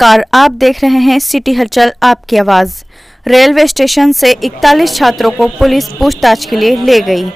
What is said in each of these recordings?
नमस्कार, आप देख रहे हैं सिटी हलचल, आपकी आवाज़। रेलवे स्टेशन से 41 छात्रों को पुलिस पूछताछ के लिए ले गई।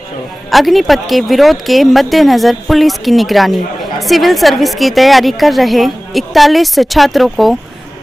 अग्निपथ के विरोध के मद्देनजर पुलिस की निगरानी। सिविल सर्विस की तैयारी कर रहे 41 छात्रों को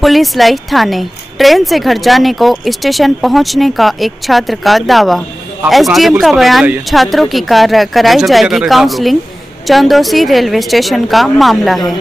पुलिस लाई थाने। ट्रेन से घर जाने को स्टेशन पहुँचने का एक छात्र का दावा। एसडीएम का बयान छात्रों की कार कराई टेंशन से क्या कर जाएगी? काउंसलिंग चंदोसी रेलवे स्टेशन का मामला है।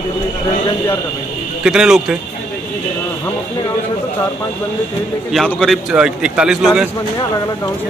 कितने लोग थे? हम अपने गाँव से तो चार पाँच बंदे थे लेकिन यहाँ तो करीब इकतालीस लोग हैं। बंदे अलग अलग गाँव से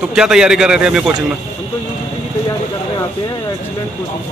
तो क्या तैयारी कर रहे थे हम ये कोचिंग में? हम तो यूपीटी की तैयारी करने आते हैं एक्सीलेंट कोचिंग